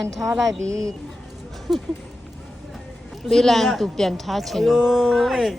ပြန်ထားလိုက်ပြီပေးလန်သူပြန်ထားချင်တယ်ဟဲ့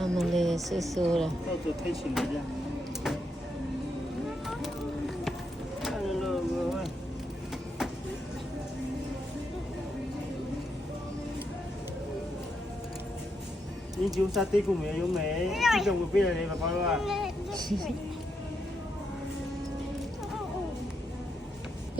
အမလေးဆူဆူလားတော့သူထိုင်ရှင်ကြ 你就啥对过没有没？你叫我背来的，爸爸吧。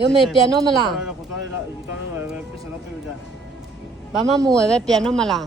ရုံမေပြန်တော့မလား 我当然了，我当然了，不想到背着。 ဘာမှမဝယ်ပဲပြန်တော့မလား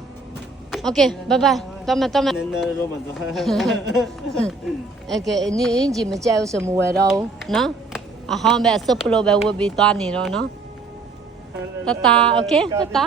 โอเคဘိုင်ဘိုင်တော့မတော့မ 那那罗曼多。 โอเคနင်းအင်ဂျီမကြိုက်ဘူးဆိုမဝယ်တော့ဘူးနော်အဟောင်းပဲစပလိုပဲဝယ်ပြီးသွားနေတော့နော် Tata, okay? Tata.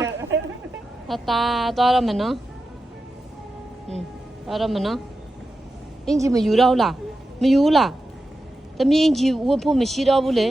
တတာသွားတော့မနော် อืมပါတော့မနော်အင်ဂျီမယူတော့လားမယူလားသမီးအင်ဂျီဝတ်ဖို့မရှိတော့ဘူးလေ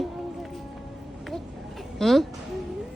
ဟမ်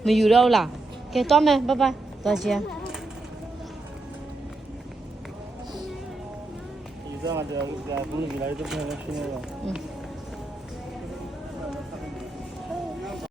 မယူတော့လားကဲတော့မယ်ဘိုင်ဘိုင်သွားကြည့်ဒီကမှာကြာဘူးကြာဘူးကြီးလိုက်တော့ပြန်ရှင်းရအောင်